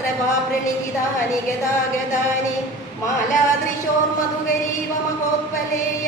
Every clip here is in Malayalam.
പ്രേമത്രപാ പ്രണീതാനി ഗതാഗതാനി മാലാദൃശോർമധുകരീവ മഹോത്പലേയ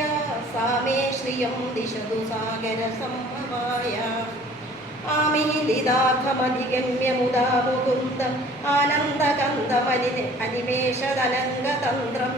സാമേ ശ്രിയം ദിശതു സാഗര സംഭവായ ആമീലിതാർത്ഥമധിഗമ്യ മുദാ അനിമേഷതലംഗതന്ത്രം.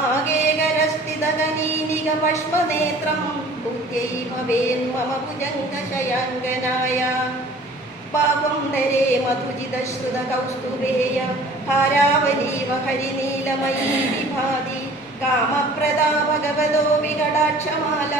ആകേകരസ്ഥിതഗനീനിക പശ്മനേത്രം ബുദ്ധ്യൈ ഭുജംഗശയാങ്കനായ പാപുന്ദരേ മധുജിതശ്രുത കൗസ്തുഭേയ ഹാരാവലീവ ഹരിനീലമയീ വിഭാതി കാമപ്രദാ ഭഗവതോ വികടാക്ഷമാല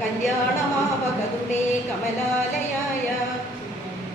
കല്യാണമാവകതുമേ കമലാലയായ.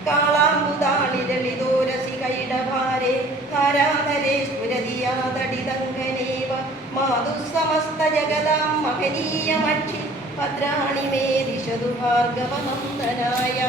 കാളാമ്പുതാളിരളിതോരസികൈടഭാരെ ഹാരാധരേ സ്ഫുരതിയാതടിതങ്കനേവ മാതുസമസ്ത ജഗതാം മഹനീയമക്ഷി ഭദ്രാണി മേ ദിശതു ഭാർഗവനന്ദനായ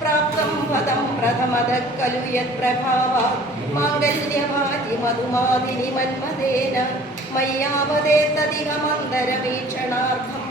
പ്രാപ്തം പദം പ്രഥമത കലു യത്പ്രഭാവാത് മാംഗല്യവാചി മധുമാതിനി മന്മദേന മയ്യാവതേത്തധികമന്തരവീക്ഷണാർത്ഥം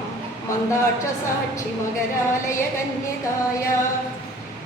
മന്ദാക്ഷസാക്ഷി മകരാലയ കന്യകായ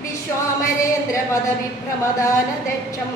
വിശ്വാമരേന്ദ്ര പദവിഭ്രമദാനദക്ഷം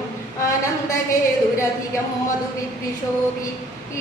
ആനന്ദകേതുരധികം മധുവിദ്വിഷോഭി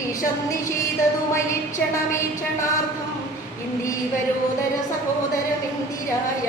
ഈശം നിഷീദതുമയീക്ഷണമീക്ഷണാർത്ഥം ഇന്ദീവരോദര സഹോദരമിന്ദിരായ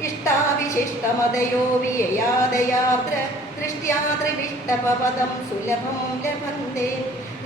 ഇഷ്ടാവിശിഷ്ടമതയോ വിയയാദയാത്ര ദൃഷ്ട്യാത്രിവിഷ്ടപദം സുലഭം ലഭന്തേ.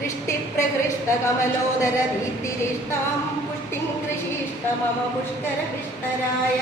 ദൃഷ്ടിപ്രഹൃഷ്ടകമലോദര നീത്തിരിഷ്ടാം പുഷ്ടിം കൃഷിഷ്ട മമ പുഷ്കരവിഷ്ടരായ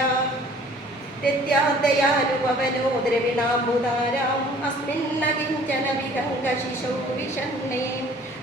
നിത്യാദയാലുപവനോ ദ്രവിണാംബുധാരാം അസ്മിന്നകിഞ്ചന വിഹംഗശിശോ വിഷണ്ണേ.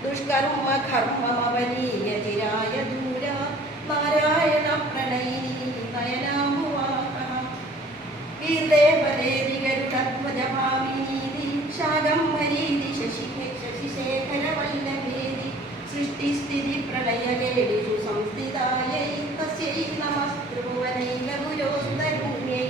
ദുഷ്കർമ്മ കർമ്മമവനീയ ചിരായ ദൂര നാരായണ പ്രണയിനി നയനാമുവാഹ ശശിശേഖരവല്ലഭേദി സൃഷ്ടിസ്ഥിതി പ്രളയവേദിഷു സംസ്ഥിതായൈ തസ്യൈ നമസ്തൃഭുവനൈലഗുരോന്തരൂണ്യൈ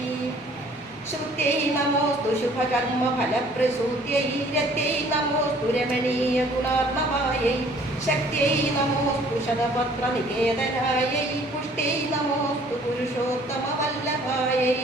ശ്രുത്യൈ നമോസ്തു ശുഭകർമ്മ ഫലപ്രസൂത്യൈ രത്യൈ നമോസ്തു രമണീയ ഗുണാത്മകായൈ ശക്തിയൈ നമോസ്തു ശതപത്ര നികേതനായൈ പുഷ്ടൈ നമോസ്തു പുരുഷോത്തമ വല്ലഭായൈ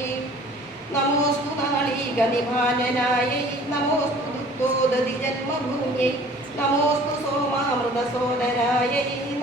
നമോസ്തു നാളീകനിഭാനനായ നമോസ്തു ദുഃഖോദതി ജന്മഭൂമിയൈ. നമോസ്തു സോമാമൃതസോദരായ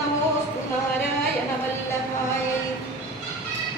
നമോസ്തു നാരായണവല്ലഭായ.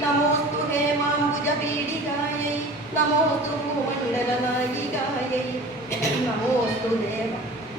നമോസ്തു ഹേമാംബുജപീഡികായ നമോസ്തു ഭൂമണ്ഡലനായികായ നമോസ്തു ദേവ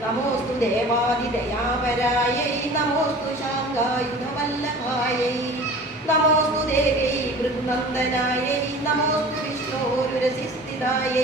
നമോസ്തു ദേവാദിദയാപരായ നമോസ്തു ശാങ്കായുധവല്ലഭായ. നമോസ്തു ദേവൈ ഭൃഗുനന്ദനായ. നമോസ്തു ഗോവിന്ദായൈ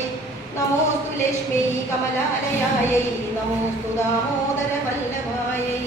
നമോസ്തു ലക്ഷ്മീ കമലാലയായൈ. നമോസ്തു ദാമോദര വല്ലഭായൈ.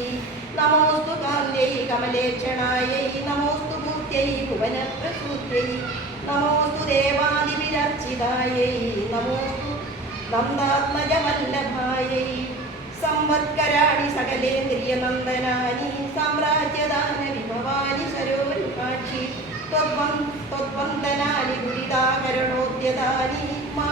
നമോസ്തു കാന്യൈ കമലേക്ഷണായൈ നമോസ്തു ഭൂത്യൈ ഭുവനപ്രസൂത്യൈ നമോസ്തു ദേവാദിവിരർച്ചിതായൈ നമോസ്തു നന്ദാത്മജവല്ലഭായൈ സംവത്കരാണി സകലേന്ദ്രിയനന്ദനാനി സാമ്രാജ്യദാന വിഭവാനി സരോവൻ കാക്ഷി ത്വന്ദന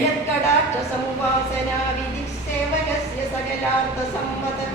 യത്കടാക്ഷസമുപാസനാവിധി സേവകസ്യ സകലാർത്ഥസമ്മതഃ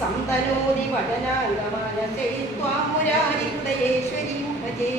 സന്തനോതി വടനാംഗമാനസേ ത്വാം മുരാരിഹൃദയേശ്വരീം ഭജേ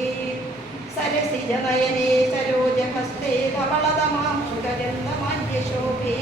സരസിജനയനേ സരോജഹസ്തേ ധവളതമാം സുഗന്ധമാല്യശോഭേ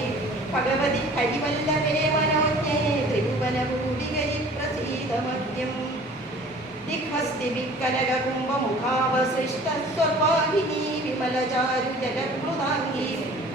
ഭഗവതി ഹരിവല്ലഭേ മനോജ്ഞേ ത്രിഭുവനഭൂതികരി പ്രസീതമദ്യം. ദിഗ്ഹസ്തി വിക്കനകുംഭമുഖാവസൃഷ്ട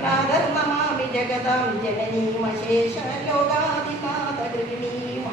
വിമലചാരു ജഗതാം ജനനീമശേഷ ലോകാതിനാഥ ഗൃഹിണീം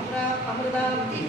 അമൃതാബ്ധി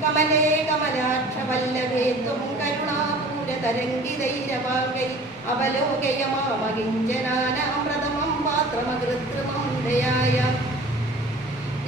കമലേ കമലാക്ഷവല്ലഭേ ത്വം കരുണാപൂരതരംഗിതൈരവാങ്കൈ അവലോകയ മാമകിഞ്ചനാനാം പ്രഥമം പാത്രമകൃത്രിമം ദയായ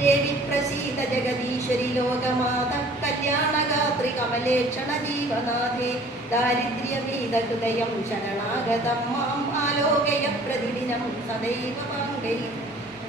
ദേവി പ്രസീത ജഗദീശ്വരി ലോകമാത കല്യാണഗാത്രി കമലേക്ഷണ ജീവനാഥേ ദാരിദ്ര്യമീതഹൃദയം ശരണാഗതം മാം ആലോകയ പ്രതിദിനം സദൈവ പങ്കൈ.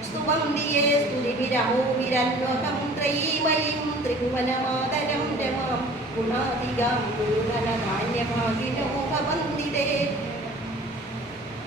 സ്തുവന്തിയെ സ്തുതിവിരമോവിരന്വഹം ത്രയീമയീം ത്രിഭുവനമാതരം രമാം ഗുണാധികാം ഗുരുധനധാന്യഭാഗിനോ ഭവന്തിതേ.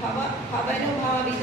ഭവ ഭവനുഭാവിത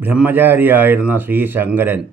ബ്രഹ്മചാരിയായിരുന്ന ശ്രീ ശങ്കരൻ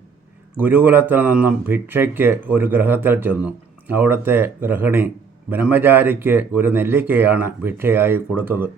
ഗുരുകുലത്തിൽ നിന്നും ഭിക്ഷയ്ക്ക് ഒരു ഗ്രഹത്തിൽ ചെന്നു. അവിടുത്തെ ഗൃഹിണി ബ്രഹ്മചാരിക്ക് ഒരു നെല്ലിക്കയാണ് ഭിക്ഷയായി കൊടുത്തത്.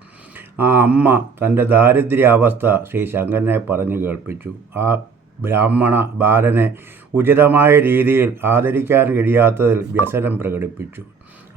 ആ അമ്മ തന്റെ ദാരിദ്ര്യാവസ്ഥ ശ്രീ ശങ്കരനെ പറഞ്ഞു കേൾപ്പിച്ചു. ആ ബ്രാഹ്മണ ബാലനെ ഉചിതമായ രീതിയിൽ ആദരിക്കാൻ കഴിയാത്തതിൽ വ്യസനം പ്രകടിപ്പിച്ചു.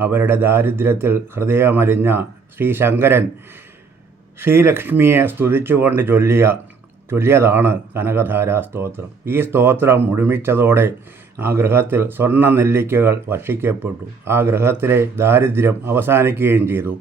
അവരുടെ ദാരിദ്ര്യത്തിൽ ഹൃദയമലിഞ്ഞ ശ്രീ ശങ്കരൻ ശ്രീലക്ഷ്മിയെ സ്തുതിച്ചുകൊണ്ട് ചൊല്ലിയ ചൊല്ലിയതാണ് കനകധാരാ സ്തോത്രം. ഈ സ്തോത്രം മുഴുമിച്ചതോടെ ആ ഗൃഹത്തിൽ സ്വർണ നെല്ലിക്കകൾ ഭക്ഷിക്കപ്പെട്ടു. ആ ഗൃഹത്തിലെ ദാരിദ്ര്യം അവസാനിക്കുകയും ചെയ്തു.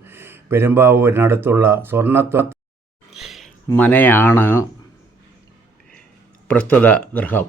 പെരുമ്പാവൂരിനടുത്തുള്ള സ്വർണത്വ മനയാണ് പ്രസ്തുത ഗൃഹം.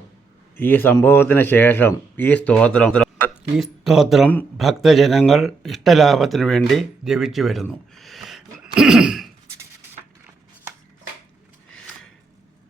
ഈ സംഭവത്തിന് ശേഷം ഈ സ്തോത്രം ഈ സ്തോത്രം ഭക്തജനങ്ങൾ ഇഷ്ടലാഭത്തിനു വേണ്ടി ജപിച്ചു വരുന്നു.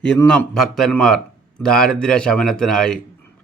ഇന്നും ഭക്തന്മാർ ദാരിദ്ര്യ ശമനത്തിനായി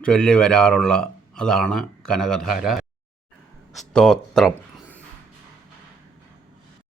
ചൊല്ലി വരാറുള്ള അതാണ് കനകധാര. സ്തോത്രം.